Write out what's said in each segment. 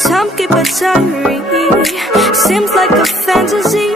Some keep a diary. Seems like a fantasy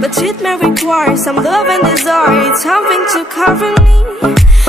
But it may require some love and desire. It's something to cover me.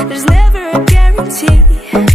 There's never a guarantee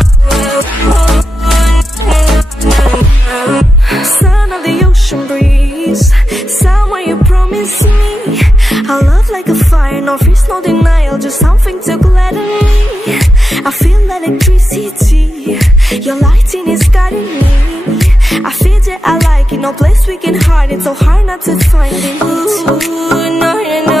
A love like a fire, no fears, no denial Just something to gladden me. I feel electricity Your lighting is guiding me. I feel that I like it, no place we can hide it So hard not to find it. Ooh, no, no, no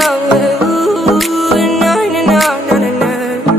Ooh, no, no, no, no, no, no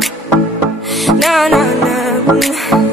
No, no, no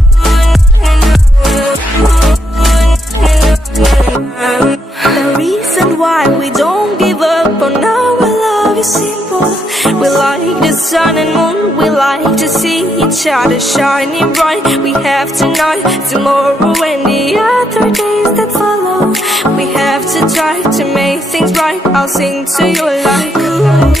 sun and moon, we like to see each other shining bright. We have tonight, tomorrow, and the other days that follow. We have to try to make things right. I'll sing to you like, ooh,